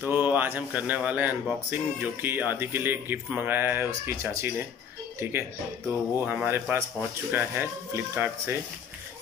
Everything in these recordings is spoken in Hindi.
तो आज हम करने वाले हैं अनबॉक्सिंग जो कि आदि के लिए गिफ्ट मंगाया है उसकी चाची ने, ठीक है? तो वो हमारे पास पहुँच चुका है फ्लिपकार्ट से।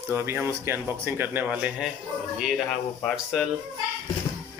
तो अभी हम उसकी अनबॉक्सिंग करने वाले हैं। और ये रहा वो पार्सल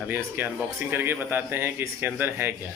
अभी इसकी अनबॉक्सिंग करके बताते हैं कि इसके अंदर है क्या।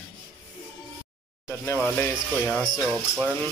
करने वाले इसको यहाँ से ओपन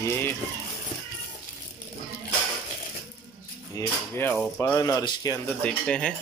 ये ये हो गया ओपन और इसके अंदर देखते हैं।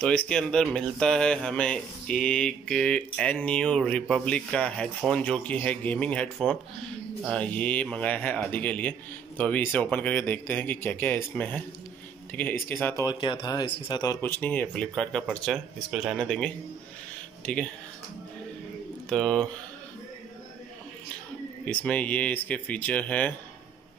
तो इसके अंदर मिलता है हमें एक एन न्यू रिपब्लिक का हेडफोन जो कि है गेमिंग हेडफोन ये मंगाया है आदि के लिए। तो अभी इसे ओपन करके देखते हैं कि क्या क्या इसमें है। ठीक है, इसके साथ और क्या था? इसके साथ और कुछ नहीं है। फ्लिपकार्ट का पर्चा है। इसको रहने देंगे। ठीक है। तो इसमें ये इसके फीचर है।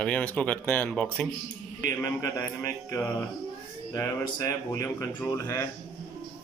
अभी हम इसको करते हैं अनबॉक्सिंग एम एम का डायनेमिक ड्राइवर्स है, वॉल्यूम कंट्रोल है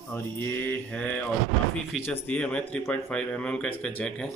और ये है और काफ़ी फीचर्स दिए हमें 3.5 पॉइंट mm का इसका जैक है।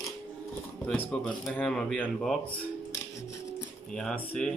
तो इसको करते हैं हम अभी अनबॉक्स यहाँ से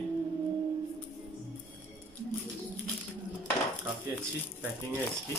काफ़ी अच्छी पैकिंग है इसकी।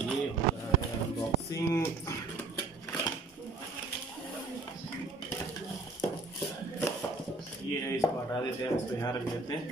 ये हो रहा है अनबॉक्सिंग ये है इसको हटा देते हैं इसको यहाँ रख देते हैं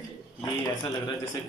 ये ऐसा लग रहा है जैसे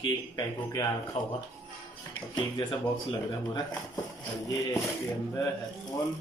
केक पैक होके आ रखा होगा। और केक जैसा बॉक्स लग रहा है पूरा। और ये है इसके अंदर हेडफोन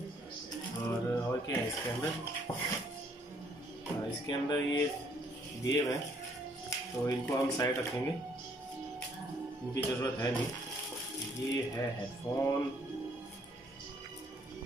और और क्या है इसके अंदर? हाँ, इसके अंदर ये गेम है तो इनको हम साइड रखेंगे। इनकी ज़रूरत है नहीं। ये है हेडफोन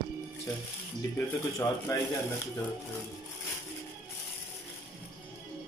अच्छा डिब्बे पे कुछ और प्राइस है अंदर कुछ ज़रूरत प्राइस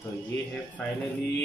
तो ये है फाइनली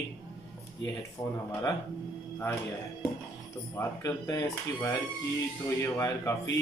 ये हेडफोन हमारा आ गया है। तो बात करते हैं इसकी वायर की तो ये वायर काफ़ी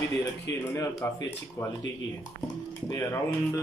भी दे रखी है इन्होंने और काफ़ी अच्छी क्वालिटी की है। तो अराउंड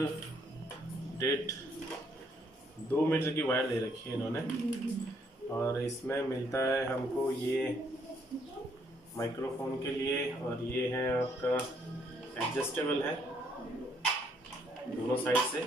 डेट दो मीटर की वायर दे रखी है इन्होंने। और इसमें मिलता है हमको ये माइक्रोफोन के लिए और ये है आपका एडजस्टेबल है, दोनों साइड से।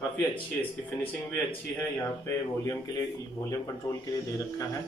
काफ़ी अच्छी है। इसकी फिनिशिंग भी अच्छी है। यहाँ पे वॉल्यूम के लिए वॉल्यूम कंट्रोल के लिए दे रखा है।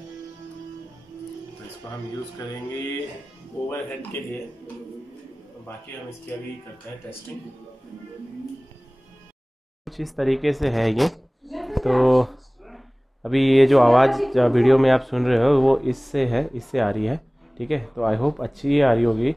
तो इसको हम यूज़ करेंगे ओवरहेड के लिए। तो बाकी हम इसकी अभी करते हैं टेस्टिंग कुछ इस तरीके से है ये। तो अभी ये जो आवाज़ वीडियो में आप सुन रहे हो, वो इससे है, इससे आ रही है। ठीक है? तो आई होप अच्छी ही आ रही होगी।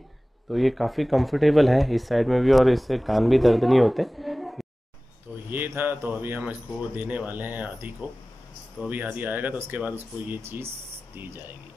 तो ये काफ़ी कंफर्टेबल है। इस साइड में भी और इससे कान भी दर्द नहीं होते। तो ये था तो अभी हम इसको देने वाले हैं आदि को। तो अभी आदि आएगा तो उसके बाद उसको ये चीज़ दी जाएगी।